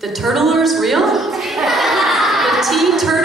The turtler's real? the tea turtle